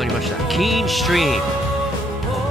まりました。Keen Stream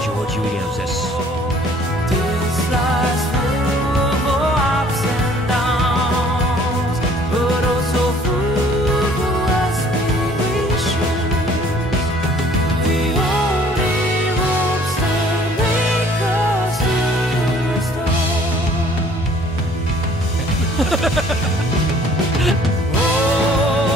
ジョージ・ウィリアムズです。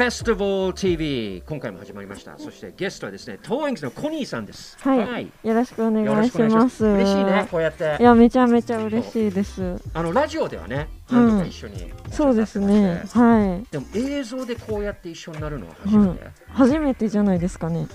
フェスティバル TV 今回も始まりましたそしてゲストはですねトーイングスのコニーさんですはい、よろしくお願いしまますす。嬉しいねこうやっていや、めちゃめちゃ嬉しいです。あのラジオではねうん何度か一緒にそうですね。ははい。でも映像でこうやって一緒になるのは初めて、初めてじゃないですかね。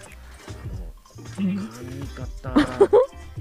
髪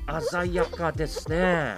型 鮮やかですね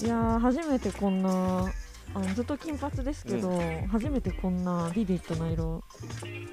いやー、初めてこんな。あのずっと金髪ですけど、初めてこんなビビッドな色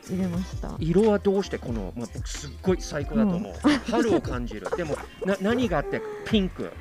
入れました。色はどうしてこの、まあ、僕すっごい最高だと思う、春を感じる。でもな何があってピンク？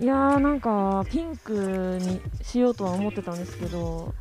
いやー、なんかピンクにしようとは思ってたんですけど。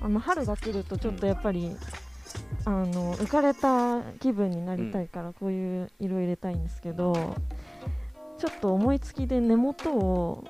あの春が来るとちょっとやっぱり、あの浮かれた気分になりたいからこういう色入れたいんですけど、ちょっと思いつきで根元を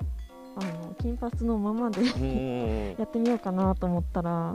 あの金髪のままでうん。やってみようかなと思ったら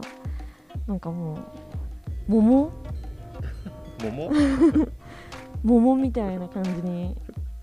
なんかもう桃？桃？桃みたいな感じに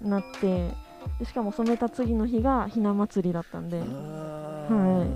なってでしかも染めた次の日がひな祭りだったんでは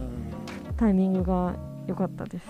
タイミングが良かったです。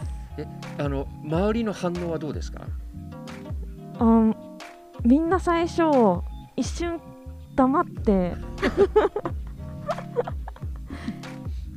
あの周りの反応はどうですか？あみんな最初一瞬黙って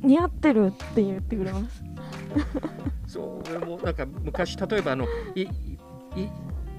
似合ってるって言ってくれます。そう俺もなんか昔例えばあのいいい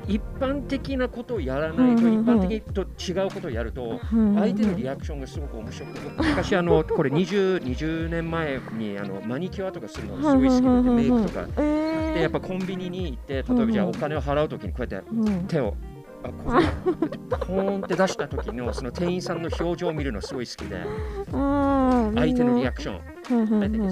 一般的なことをやらないと一般的と違うことをやると相相手のリアクションがすごく面白くて昔あの これ 20, 20年前にあのマニキュアとかするのがすごい好きでメイクとか。えー、でやっぱコンビニに行って例えばじゃあお金を払うときにこうやってうん手をあこうやってポーンって出した時のその店員さんの表情を見るのすごい好きで 相手のリアククションションはいはいは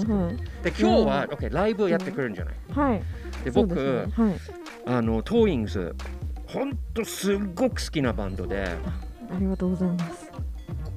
いはいで今日は、OK、ライブをやってくるんじゃない？はい。で僕ね。はい。あのトーイングス本当すっごく好きなバンドで。ありがとうございます。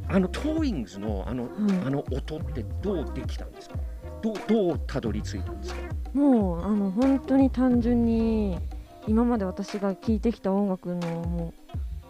あのトーイングスのあの,、はいあの音ってどうできたんですか？どうどうたどり着いたんですか？もうあの本当に単純に今まで私が聴いてきた音楽のもう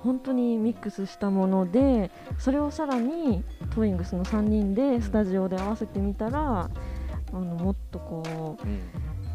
本当にミックスしたものでそれをさらにトーイングスの3人でスタジオで合わせてみたらあのもっとこうん。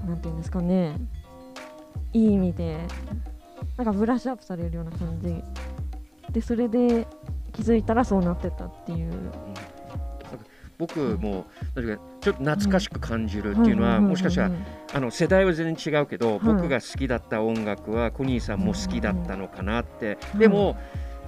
うなんていうんですかねいい意味でなんかブラッシュアップされるような感じ。でそれで気づいたらそうなってたっていう僕もちょっと懐かしく感じるっていうのは、もしかしたらあの世代は全然違うけど、い。僕が好きだった音楽はコニーさんも好きだったのかなって、うんでも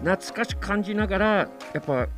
懐かしく感じながらやっぱ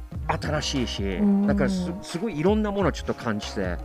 新しいし、ん。だからすすごいいろんなものをちょっと感じて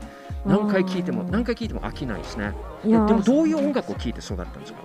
何回聴いてもうん。何回聴いても飽きないですね。でもどういう音楽を聴いて育ったんですか？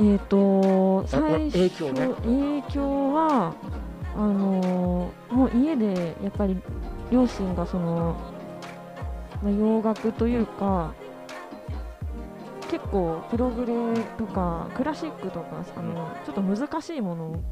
えっ、とあ最初影響ね。影響はあのーもう家でやっぱり両親がその、まあ、洋楽というか結構プログレとかクラシックとかあのちょっと難しいものを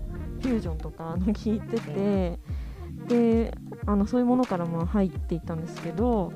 フュージョンとかあの聞いててであのそういうものからまあ入っていったんですけど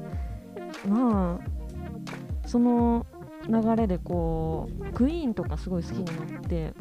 まあその流れでこうクイーンとかすごい好きになって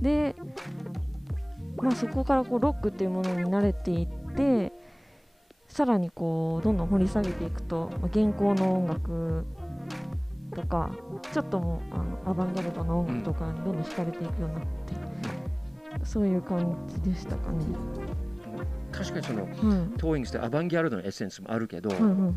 で、まあ、そこからこうロックっていうものに慣れていってさらにこうどんどん掘り下げていくと、まあ、現行の音楽とかちょっともうあのアバンギャルドの音楽とかにどんどん惹かれていくようになって、そういう感じでしたかね。確かにそのはいトーイングスってアバンギャルドのエッセンスもあるけど、はいはいはい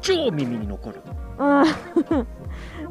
超耳に残る。ああ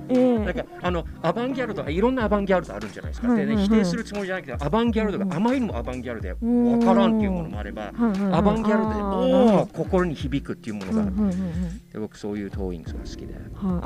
ええ。なんかあのアバンギャルドいろんなアバンギャルドあるんじゃないですか、はいはいはいでね、否定するつもりじゃなくてアバンギャルドがあまりにもアバンギャルドでうん。分からんっていうものもあればはいはいはいアバンギャルドであー。おお心に響くっていうものがある、はいはいはいはいで僕そういうトーイングスが好きで。はい、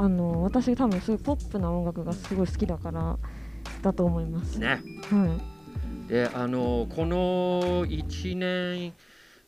あの私多分すごいポップな音楽がすごい好きだからだと思います。ね。はい。であのこの1年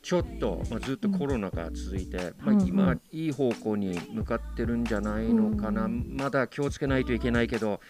ちょっと、まあ、ずっとコロナが続いて、まあ今いい方向に向かってるんじゃないのかな、うん。まだ気をつけないといけないけど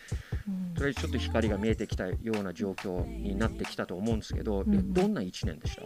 うん。とりあえずちょっと光が見えてきたような状況になってきたと思うんですけど、どんな1年でした？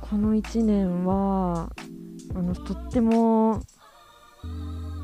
この1年はあのとっても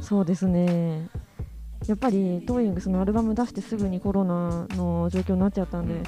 そうですね。やっぱりトーイングスのアルバム出してすぐにコロナの状況になっちゃったんで、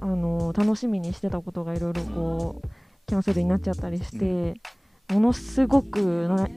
あの楽しみにしてたことがいろいろこうキャンセルになっちゃったりして、ものすごく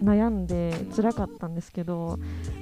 悩んで辛かったんですけど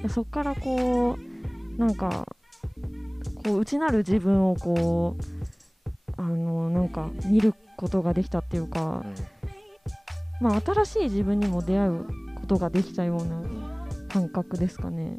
そこからこうなんかこう内なる自分をこうあのなんか見ることができたっていうか、まあ、新しい自分にも出会うことができたような感覚ですかね。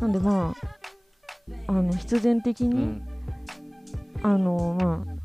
なんでまああの必然的に、あのまあ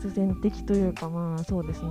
必然的というかまあそうですね。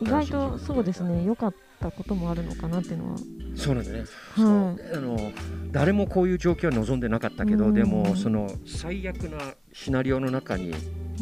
意外とそうですね。良かったこともあるのかなっていうのは。そうなんだね、はい。そう。あの誰もこういう状況は望んでなかったけど、うん。でもその最悪なシナリオの中に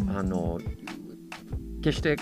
あの決して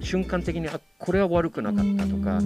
瞬間的にあこれは悪くなかったとか、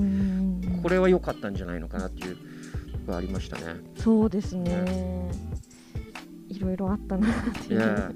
これれは良かったんじゃないのかなっていうのがありましたね。そうですね。いろいろあったなっていう、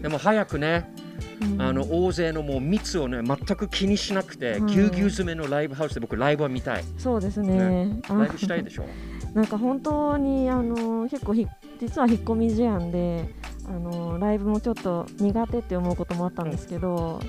でも早くね、うん。あの大勢のもう密をね全く気にしなくて、うん。ぎゅうぎゅう詰めのライブハウスで僕ライブは見たい。そうですね。あライブしたいでしょ？なんか本当にあの結構ひ実は引っ込み思案であのライブもちょっと苦手って思うこともあったんですけど、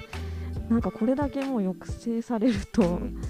なんかこれだけもう抑制されると、うん。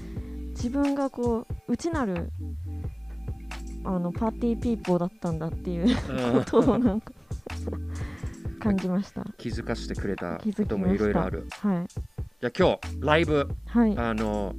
自分がこう内なるあのパーティーピーポーだったんだっていうことをなんか感じました。気づかせてくれた気こともい。ろいろある。はいじゃあ今日ライブはいあの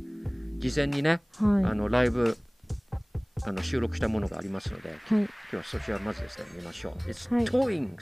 事前にね、はいあのライブあの収録したものがありますので、はい今日はそちらまずですね見ましょう。It's はい Toyings。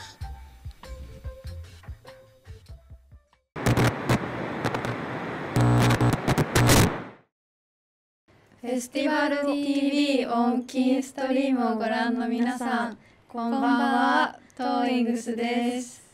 フェスティバル TV オンキーストリームをご覧の皆さん、こんばんは、トーイングスです。「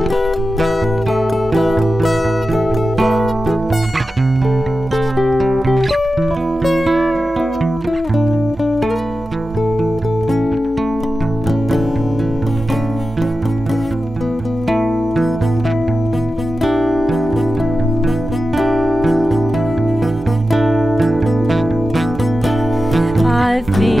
I've been.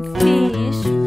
like fish.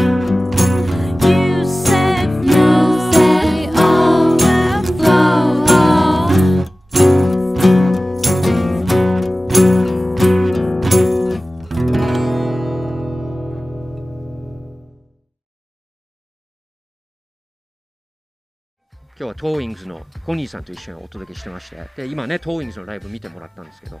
今日はトーイングズのコニーさんと一緒にお届けしてましてで今ねトーイングズのライブ見てもらったんですけど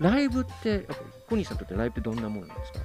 ライブってコニーさんにとってライブってどんなものなんですか？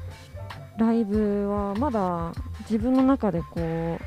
ライブはまだ自分の中でこう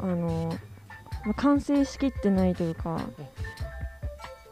あの、まあ完成しきってないというか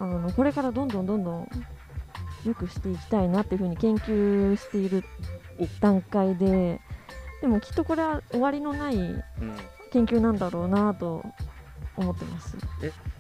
あのこれからどんどんどんどん良くしていきたいなっていうふうに研究しているお段階ででもきっとこれは終わりのないうん。研究なんだろうなと思ってます。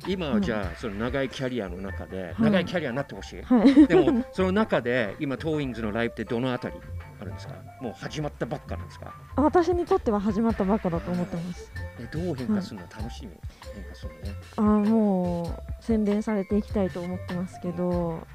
今はじゃあその長いキャリアの中で、い。長いキャリアになってほしい、はい、でもその中で今トーイングズのライブってどのあたりあるんですか？もう始まったばっかなんですか？私にとっては始まったばっかだと思ってます。えどう変化するの、楽しみ変化するのね。あーもう洗練されていきたいと思ってますけど、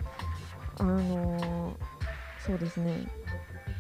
あのーそうですね、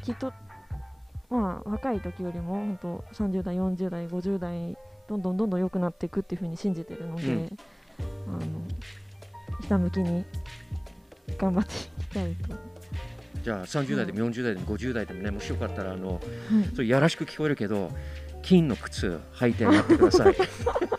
きっと、まあ、若い時よりも本当30代、40代、50代、どんどんどんどん良くなっていくっていうふうに信じてるので、うん。あのひたむきに頑張っていきたいと。じゃあ30代でも40代でも50代でもねもしよかったらあのはい。それやらしく聞こえるけど金の靴履いてやってください。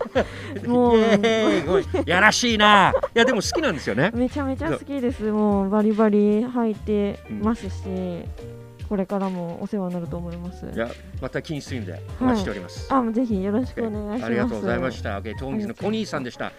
もう。やらしいな。いやでも好きなんですよね。めちゃめちゃ好きです。もうバリバリ履いてますし、これからもお世話になると思います。いやまた金ストリームでお待ちしております、あ、もうぜひよろしくお願いします。ありがとうございました。ンギズのコニーさんでした。はい。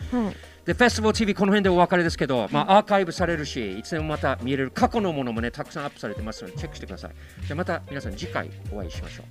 で、フェスティバル TV この辺でお別れですけど、まあ、アーカイブされるし、いつでもまた見れる過去のものもね、たくさんアップされてますので、チェックしてください。じゃあまた皆さん次回お会いしましょ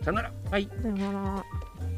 う。さよなら。はい。さよなら。